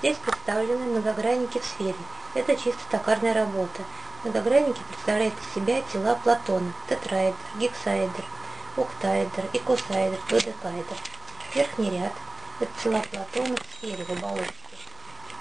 Здесь представлены многогранники в сфере. Это чисто токарная работа. Многогранники представляют из себя тела Платона, тетраэдр, гексаэдр, октаэдр, икосаэдр, додекаэдр. Верхний ряд – это тела Платона в сфере, в оболочке.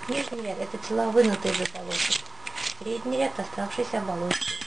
Нижний ряд – это тела, вынутые из оболочек. Средний ряд – оставшиеся оболочки.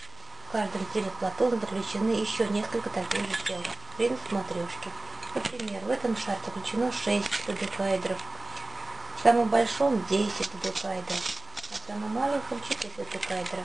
В каждом теле Платона заключены еще несколько таких же тел. Принцип матрешки. Например, в этом шаре заключено 6 додекаэдров, в самом большом 10 додекаэдров, а в самом маленьком 4 додекаэдра.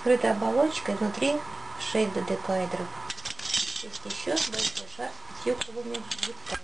Скрытая оболочка внутри 6 додекаэдров. Есть еще большой шар с пятью внутри.